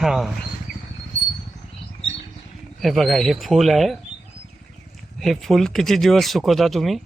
हां. हे बघा हे फूल आहे. हे फूल किती दिवस सुकवता तुम्ही?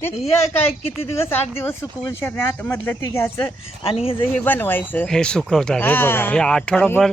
ते हे काय किती दिवस आठ दिवस सुकवून शरणे आतमधलं ते घ्यायचं आणि हे जे हे बनवायचं. हे सुकवतात हे. बघा हे आठवडाभर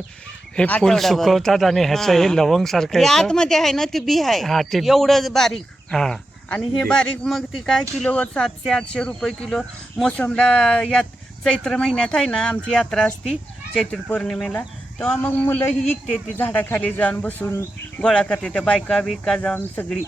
हे फूल आठवडाभर. सुकवतात आणि ह्याचं हे हा. लवंग सारखं हे येतं. आतमध्ये आहे ना ती बी हा, आहे ते- एवढं बारीक. हां. आणि हे बारीक मग ती काय किलोवर सातशे आठशे रुपये किलो मोसमला यात चैत्र महिन्यात आहे ना आमची यात्रा असती चैत्र पौर्णिमेला. तेव्हा मग मुलं ही विकते ती झाडाखाली जाऊन बसून गोळा करते त्या बायका बिका जाऊन सगळी.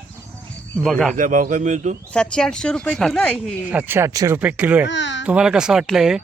बघा. याचा भाव काय मिळतो सातशे आठशे रुपये किलो आहे ही. सातशे आठशे रुपये किलो आहे. हा. तुम्हाला कसं वाटलं हे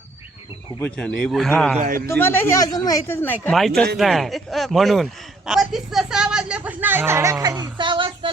खूपच छान हे हा. बोलतो तुम्हाला हे अजून माहितच नाही का? माहीतच नाही. म्हणून. सहा वाजल्यापासून आहे. झाडाखाली सहा वाजता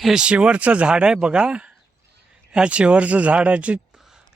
हे शिवरचं झाड आहे बघा. ह्या शिवरचं झाडाची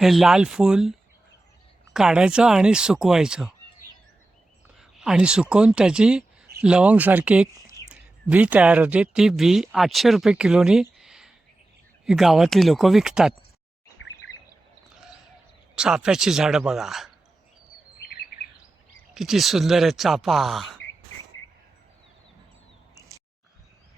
हे लाल फूल काढायचं आणि सुकवायचं. आणि सुकवून त्याची लवंगसारखी एक बी तयार होते. ती बी आठशे रुपये किलोनी ही गावातली लोक विकतात. चाफ्याची झाडं बघा. किती सुंदर आहे चाफा.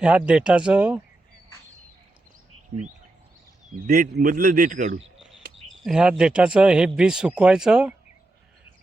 ह्या देठाचं डेट मधलं डेट काढू ह्या देठाचं हे बी सुकवायचं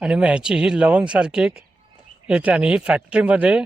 आणि मग ह्याची ही लवंगसारखी एक येते आणि ही फॅक्टरीमध्ये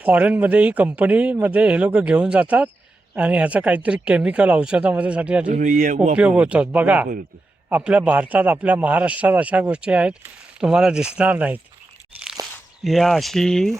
फॉरेनमध्ये ही कंपनीमध्ये हे लोक घेऊन जातात आणि ह्याचं काहीतरी केमिकल औषधामध्ये साठी उपयोग होतो. बघा. आपल्या भारतात आपल्या महाराष्ट्रात अशा गोष्टी आहेत तुम्हाला दिसणार नाहीत या अशी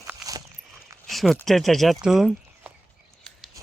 शोधते त्याच्यातून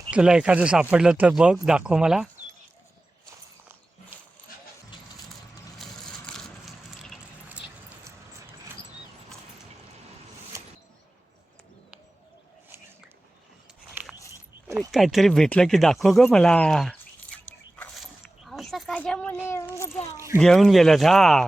तुला एखादं सापडलं तर बघ दाखव मला. अरे काहीतरी भेटलं की दाखव ग मला. सकाळच्या. घेऊन गेलं हा.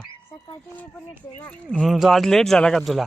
तो आज लेट झाला का तुला?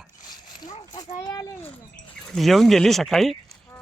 येऊन गेली सकाळी हा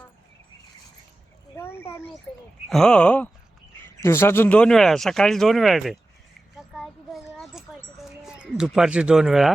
दोन टाइम येते मी हो. दिवसातून दोन वेळा सकाळी दोन वेळा ते. दुपारची दोन वेळा.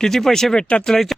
किती पैसे भेटतात तुला इथे?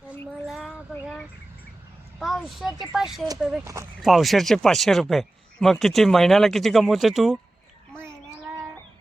पाचशे रुपये पावशेरचे पाचशे रुपये. मग किती महिन्याला किती कमवते तू? महिन्याला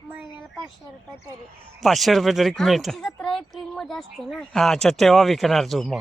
महिन्याला पाचशे रुपये तरी. पाचशे रुपये तरी मिळतात. आमची जत्रा एप्रिलमध्ये असते ना. हा अच्छा तेव्हा विकणार तू मग.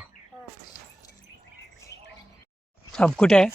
कुठे आहे?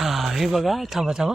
हा हे बघा थांबा थांबा.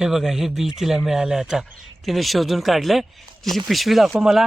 हे बघा हे बी तिला मिळालं आता. तिने शोधून काढलं आहे तिची पिशवी दाखव मला.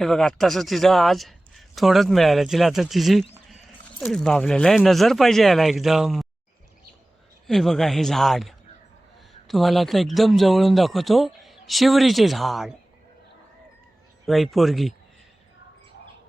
हे बघा आत्ताचं तिचं आज थोडंच मिळालं. तिला आता तिची बाबलेलं आहे. नजर पाहिजे याला एकदम. हे बघा हे झाड. तुम्हाला आता एकदम जवळून दाखवतो. शिवरीचे झाड. बाई पोरगी.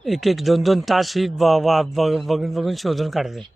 एक एक दोन दोन तास ही ब बघ बघून बघून शोधून काढते.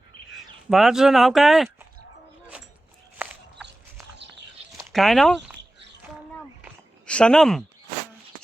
बाळा तुझं नाव काय? काय नाव? सनम.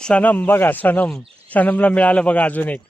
सनम बघा सनम. सनमला मिळालं बघा अजून एक.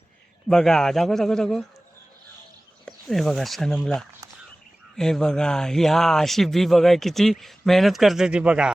बघा दाखव दाखव दाखव. हे बघा सनमला. हे बघा ही हा अशी बी बघा किती मेहनत करते ती बघा.